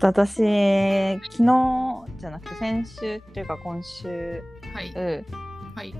と私昨日じゃなくて先週っていうか今週、はい。うんはい。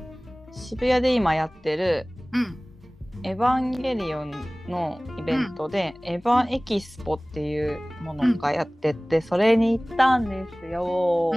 渋谷で今やってるうん。「エヴァンゲリオン」のイベントで、エヴァンエキスポっていうものがやってて、それに行ったんですよ。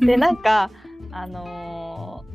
でなんかあのー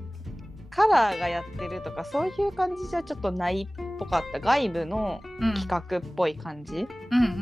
カラーがやってるとかそういう感じじゃちょっとないっぽかった外部のうん企画っぽい感じ、うんうん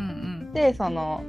でその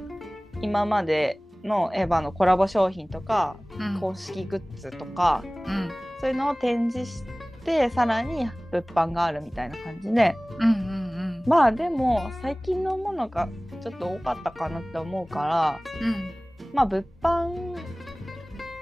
今までのエヴァのコラボ商品とかうん。公式グッズとかうん。そういうのを展示してさらに物販があるみたいな感じで。うんうんまあでも最近のものがちょっと多かったかなって思うからうん。まあ物販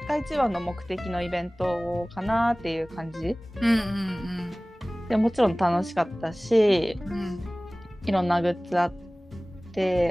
が一番の目的のイベントかなっていう感じ。うんうんでもちろん楽しかったしうんうん。いろんなグッズあって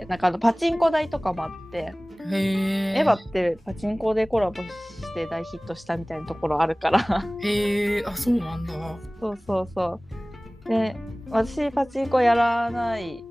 なんかあのパチンコ台とかもあって。エヴァってパチンコでコラボして大ヒットしたみたいなところあるからへえ。あ、そうなんだ。そうそうそうで私パチンコやらない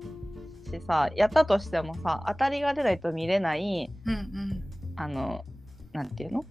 しさやったとしてもさ当たりが出ないと見れないうんうん。あのなんていうの？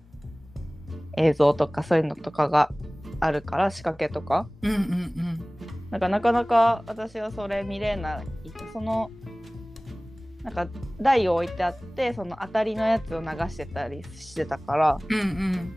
映像とかそういうのとかがあるから仕掛けとかうんうんなんかなかなか私はそれ見れないそのなんか台を置いてあってその当たりのやつを流してたりしてたからうん。うんうん。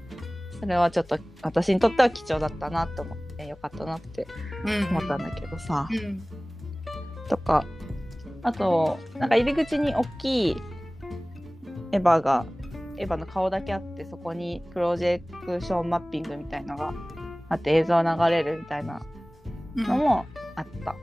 それはちょっと私にとっては貴重だったなと思ってよかったなってうん。思ったんだけどさ、うん。とかあとなんか入り口に大きいエヴァがエヴァの顔だけあってそこにプロジェクションマッピングみたいのがあって映像流れるみたいなうん。のもあった、へ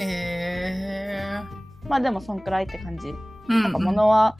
え。まあでもそんくらいって感じうんなんか物は、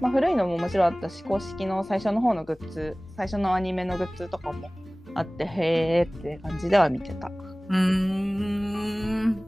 まあ、古いのももちろんあったし公式の最初の方のグッズ最初のアニメのグッズとかもあってへーって感じでは見てた。うーん。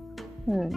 うん、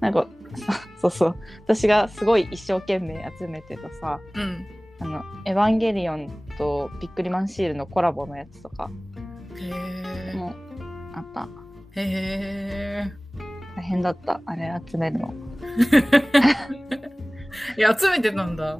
なんかさ そうそう私がすごい一生懸命集めてたさうん。「あのエヴァンゲリオン」とビックリマンシールのコラボのやつとか。もあったへえ。大変だったあれ集めるの いや、集めてたんだ。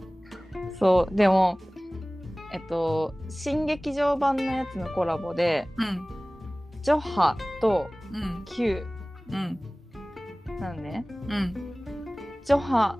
そうでもえっと新劇場版のやつのコラボでうん。ジョハとうん。Q うん。なのねうん。ジョハ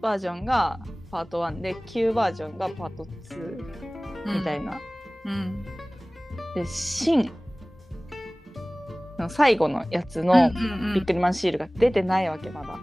バージョンがパート1で Q バージョンがパート2みたいな、うん。でシンの最後のやつのビックリマンシールが出てないわけまだ。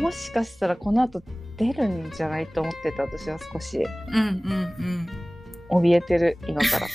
もしかしたらこの後出るんじゃないと思ってた私は少しうんうんうん。怯えてる今から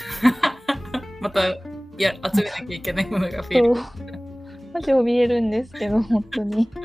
また、いや、集めなきゃいけないものが増える。マジ怯えるんですけど本当に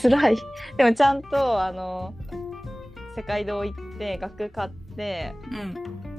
辛いでもちゃんとあの世界堂行って額買ってうん。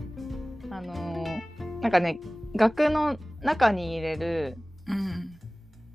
あのなんかね額の中に入れるうん。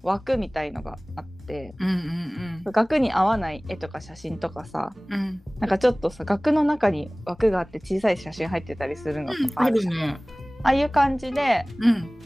枠みたいのがあってうんうん額に合わない絵とか写真とかさうん。うん。なんかちょっとさ額の中に枠があって小さい写真入ってたりするのとかああるじゃんるね。ああいう感じでうん。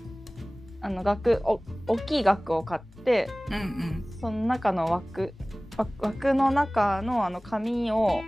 あの額お大きい額を買ってうんうん。その中の枠枠枠の中のあの紙を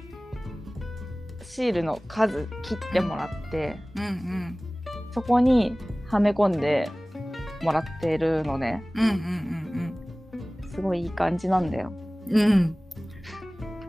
シールの数切ってもらって、うんうん。そこにはめ込んでもらってるのね。うんうんすごいいい感じなんだよ。うん。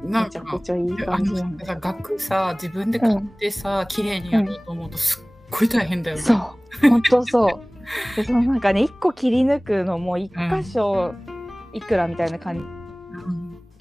めちゃく、ちゃいい感じなんだよ。さ額さ自分で買ってさ、綺麗にやろうと思うとすっごい大変だよね。そう。本当そう。でそのなんかね一個切り抜くのも一箇所いくらみたいな感じ、うん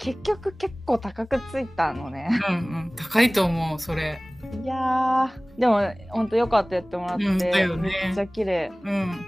結局結構高くついたのね。うんうん、高いと思うそれ。いやーでも本当よかったやってもらって、うんだよね。めっちゃ綺麗。うん。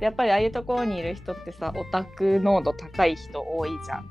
でやっぱりああいうところにいる人ってさオタク濃度高い人多いじゃん。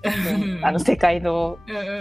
うん。あの世界の。うんうんうんう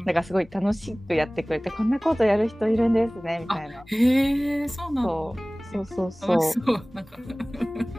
ん。だからすごい楽しくやってくれてこんなことやる人いるんですねみたいな。へえそうなんだ。そう。そうそうそう。なんか。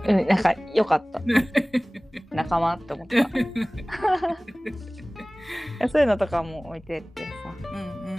うんなんかよかった。仲間って思った そういうのとかも置いてってさ。うんうん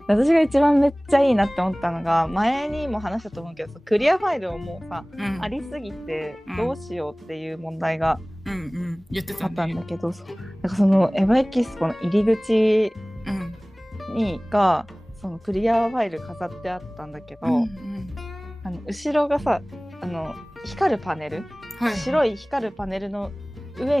私が一番めっちゃいいなって思ったのが前にも話したと思うけどクリアファイルをもうさ、うん。ありすぎてうん。どうしようっていう問題があったんねだけど、そうなんかそのエヴァエキスポの入り口うんにがそのクリアファイル飾ってあったんだけど、うんうん。あの後ろがさあの光るパネル、はい白い。い光るパネルの上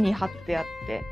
に貼ってあって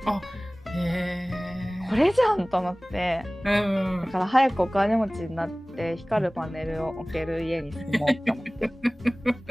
これじゃんと思って。うんだから早くお金持ちになって光るパネルを置ける家に住もうと思って。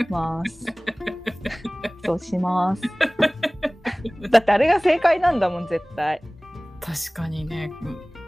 ます。そうします。だってあれが正解なんだもん絶対。確かにね。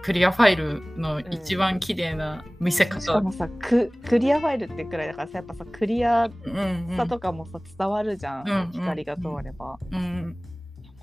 クリアファイルの一番綺麗な見せ方、しかもさククリアファイルってくらいだからさやっぱさクリアうんうんさとかもさ伝わるじゃん、うん光が通れば。うん、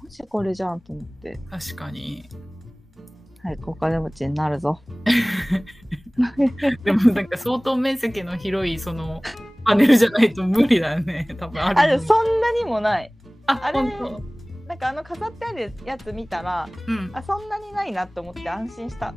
マジこれじゃんと思って。確かに。早くお金持ちになるぞ。でもなんか相当面積の広いそのパネルじゃないと無理だね。多分あるあでもそんなにもない。ああれ本なんかあの飾ってあるやつ見たら当うん。あそんなにないなと思って安心した。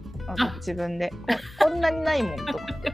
自分で。ここんなにないもんと思って。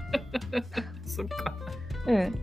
そっか。うん、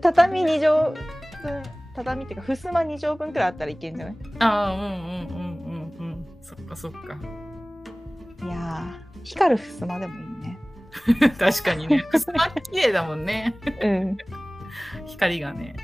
畳2畳分畳っていうか襖2畳分くらいあったらいけんじゃない？ああうんうんうんうんうん。そっかそっか。いやー光る襖でもいいね。確かにね。襖綺麗だもんね。うん。光がね。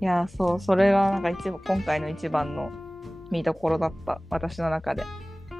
いやーそうそれがなんか一番今回の一番の見どころだった。私の中で。うん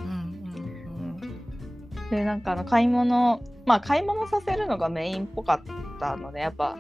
うん。でなんかあの買い物まあ買い物させるのがメインっぽかったのでやっぱ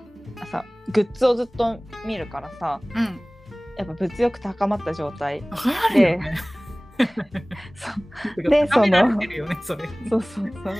さグッズをずっと見るからさうん。うんやっぱ物欲高まった状態。で 高めらそのそうそうそう。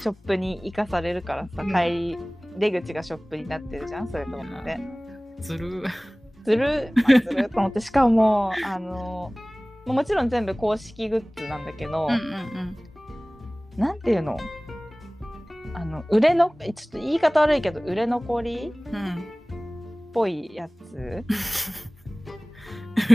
ショップに行かされるからさうん。帰り出口がショップになってるじゃんそういうと思って。ずる。ずる、まあ、ずると思って。しかもあのももちろん全部公式グッズなんだけど、うんうん。なんていうの？あの売れのちょっと言い方悪いけど売れ残りうんうんっぽいやつ？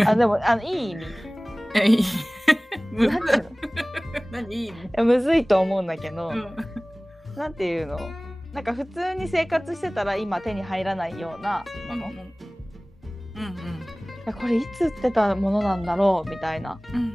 あでもあのいい意味。えいい。何いいむずいと思うんだけど、うん。なんていうの？なんか普通に生活してたら今手に入らないようなもの、いうんうん。やこれいつ売ってたものなんだろう？みたいな。うんうんうん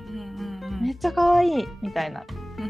めっちゃ可愛いみたいなうん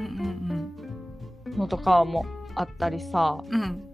うんのとかもあったりさうん。うん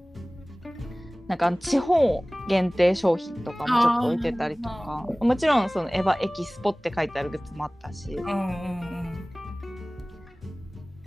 なんか地方限定商品とかもちょっと置いてたりとかもちろんそのエヴァエキスポって書いてあるグッズもあったしうんうんう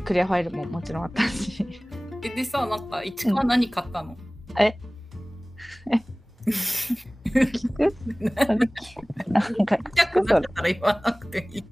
ん。クリアファイルももちろんあったし。えでさなんか市川何買ったの、え？聞く？なんか痛く？なったら言わなくていい。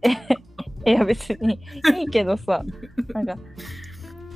いや別にいいけどさなんか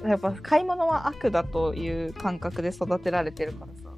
やっぱ買い物は悪だという感覚で育てられてるからさ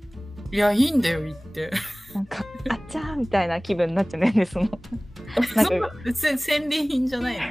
いや、いいんだよ、言って。なんかあっちゃーみたいな気分になっちゃうねでそのなんかそんな別に戦利品じゃないの？い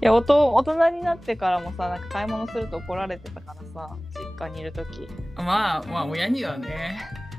やおと大人になってからもさなんか買い物すると怒られてたからさ実家にいる時まあ、まあ、親にはね、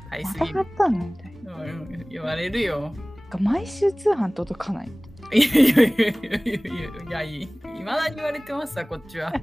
買いますぎた買ったのみたいなうん言われるよ。なんか毎週通販届かないいやいやいやいやいやいやいや、いまだに言われてますわ、こっちは。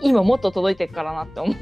今もっと届いてるからなって思う。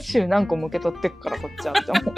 週何個も受け取ってくからこっちはって思う。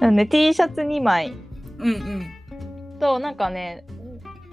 なんで T シャツ2枚。うんうん。となんかね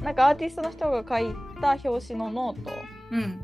なんかアーティストの人が書いた表紙のノート。うん。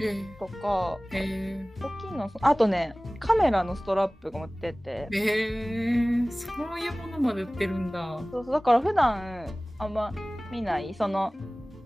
えとかー、え。大きいのあとねカメラのストラップが持っててー、えー、そういうものまで売ってるんだ。そうそうだから普段あんま見ないその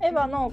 エヴァの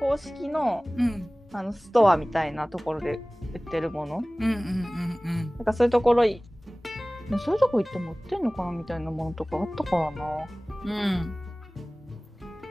公式のうん。あのストアみたいなところで売ってるものうんうんうんなんかそういうところいそういうとこ行っても売ってんのかなみたいなものとかあったからなうん。うん。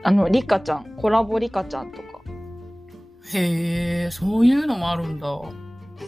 あのリカちゃんコラボリカちゃんとかへえ、そういうのもあるんだ。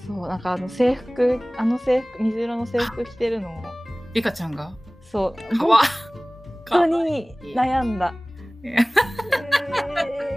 そうなんかあの制服あの制服水色の制服着てるのを。リカちゃんが？そう。かわ本当に悩んだ。いえ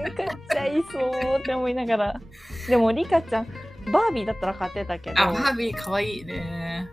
ー、買っちゃいそうって思いながら。でもリカちゃんバービーだったら買ってたけど。あ、バービーかわいいね。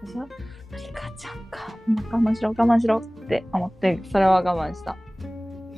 リカちゃんか。我慢しろ我慢しろって思ってそれは我慢した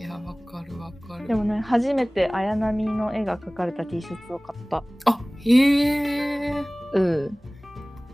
いやわかるわかる。でもね初めて綾波の絵が描かれた T シャツを買った。あへえ。うん。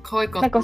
可愛かった。なんか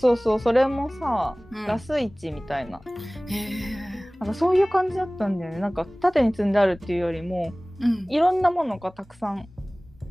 そうそうそれもさ、うん。ラス市みたいな。へえ。なんかそういう感じだったんだよね。なんか縦に積んであるっていうよりもうん。いろんなものがたくさんい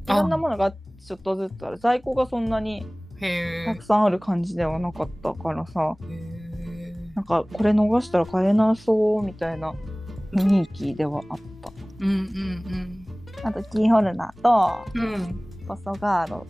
あろんなものがちょっとずつある。在庫がそんなにへえ。たくさんある感じではなかったからさ。へえ。なんかこれ逃したら買えなそうみたいな雰囲気ではあった。うんうんあとキーホルダーとうん。うんポストガード。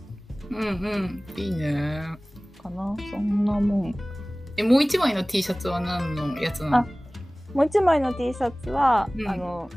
うんうん。いいね。かな？そんなもん。えもう一枚の T シャツは何のやつなの？あもう一枚の T シャツは、うん。あの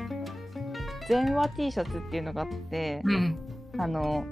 全話 T シャツっていうのがあって、うん。あの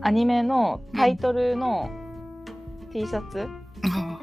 アニメのタイトルの T シャツ、あ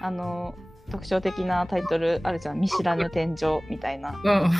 あの特徴的なタイトルあるじゃん「見知らぬ天井」みたいな。うん。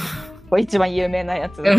これ一番有名なやつ。わ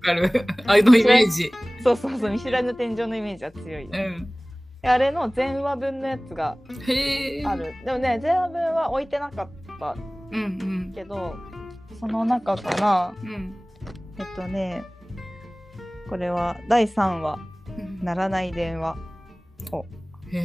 かる。あのイメージ。そうそうそう見知らぬ天井のイメージは強い、うん。あれの全話分のやつがある。でもね全話分は置いてなかったうんうん。けどその中からうん。えっとねこれは第3話うん「ならない電話買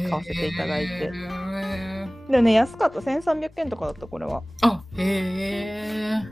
買わせていただいて。へー」でもね安かった。1300円とかだったこれは。あへ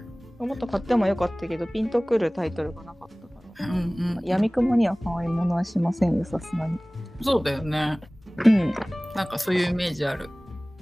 えもっと買ってもよかったけどピンとくるタイトルがなかったから。うんうんやみくもには可愛いものはしませんよさすがに。そうだよね。うん。なんかそういうイメージある。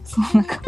そうなんか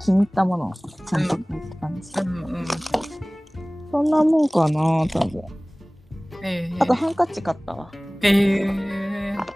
気に入ったものをちゃんと買うって感じ、うんうんそんなもんかな多分。へえあとハンカチ買ったわ、へえ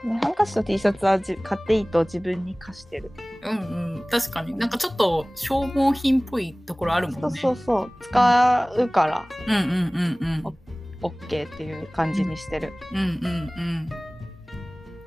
ね、ハンカチと T シャツはじ買っていいと自分に貸してる。うんうん。確かに。なんかちょっと消耗品っぽいところあるもんね。そうそうそう。使うから。うんうんうんうん。OK っていう感じにしてる、うんうん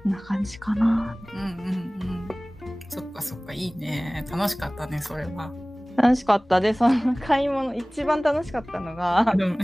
うん。な感じかな。うんうんうん。そっかそっかいいね。楽しかったねそれは。楽しかった。でその買い物一番楽しかったのがうん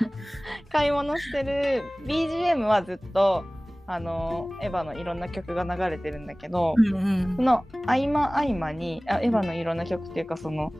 買い物してる。BGM はずっとあのエヴァのいろんな曲が流れてるんだけど、うんその合間合間にあエヴァのいろんな曲っていうかその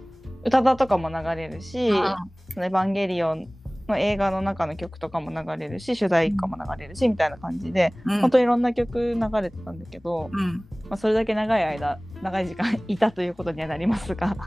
歌だとかも流れるしあ「そのエヴァンゲリオン」の映画の中の曲とかも流れるし主題歌も流れるしみたいな感じでうん。本当いろんな曲流れてたんだけど、うん。まあ、それだけ長い間長い時間いたということにはなりますが。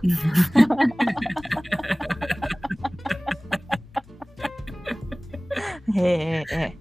へえ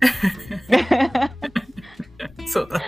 えそうだね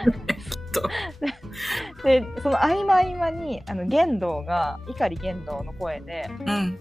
え でその合間合間にあの玄道が碇玄道の声でうん。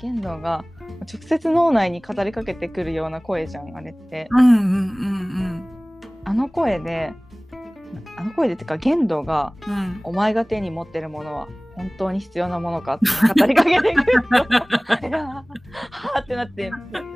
玄道が直接脳内に語りかけてくるような声じゃんあれって。うんうんうんあの声であの声でってか玄道がうん。うんお前が手に持ってるものは本当に必要なものかって語りかけてくると はーってなって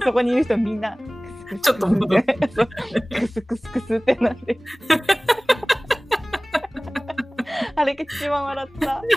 そこにいる人みんな ちょっと戻るそうクスクスクスってなって あれが一番笑った。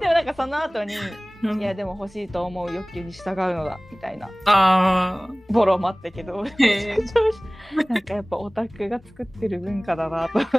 でもなんかその後にうん。いやでも欲しいと思う欲求に従うのだみたいな。あボロもあったけど。なんかやっぱオタクが作ってる文化だなと。だか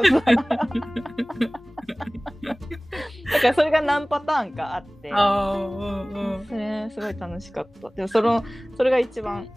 らそれが何パターンかあって。あーうんうん。それすごい楽しかった。でもそのそれが一番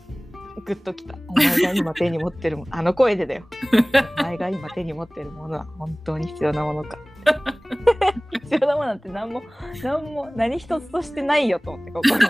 グッときた。お前が今手に持ってるもの。あの声でだよ。お前が今手に持ってるものは本当に必要なものか。必要なものなんて何も何も何一つとしてないよと思ってここに。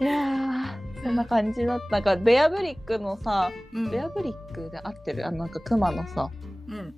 いやーそんな感じだったなんか。ベアブリックのさうん。ベアブリックで合ってる？あのなんかクマのさうん。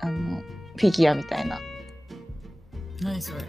あのフィギュアみたいな。何それ？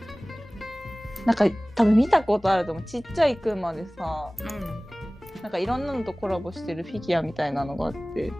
なんか多分見たことあると思う。ちっちゃいクマでさうん。なんかいろんなのとコラボしてるフィギュアみたいなのがあって。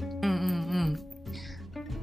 うんうん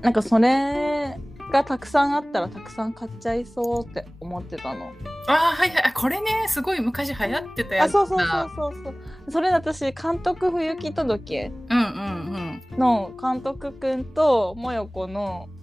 なんかそれがたくさんあったらたくさん買っちゃいそうって思ってたの。あーはいはい。あこれねすごい昔流行ってたやつだ。あそうそうそうそうそう。それで私監督不行き届うんうんうん。の監督くんともよこのあ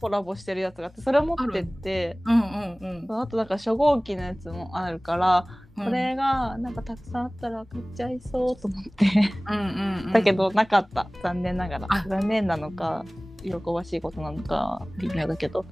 コラボしてるやつがあってそれを持ってってうんうんうん。あとなんか初号機のやつもあるから、うん。これがなんかたくさんあったら買っちゃいそうと思って。うんうんうん。だけどなかった。残念ながら。あ。残念なのか喜ばしいことなのか微妙だけど。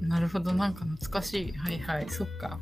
ななるほどなんか懐かしい。はいはい。そっか。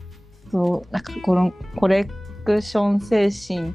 そう。なんかこのコレクション精神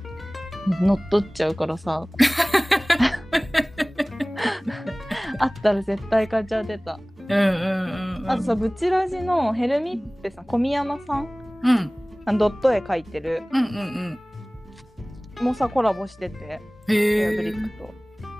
乗っ取っちゃうからさあったら絶対買っちゃってた。うんうんうん、うん、あとさブチラジのヘルミッペさん小宮山さん。うん。あのドット絵描いてる。うんうんもさコラボしててエアブリック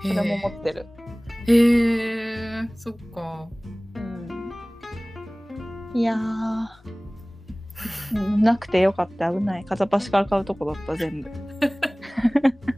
えとそれも持ってる、へえそっか。うん、いやなくてよかった。危ない。片っ端から買うとこだった全部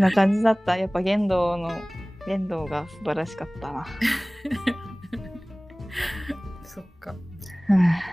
な感じだった。やっぱ玄道の玄道が素晴らしかったな、そっか。うん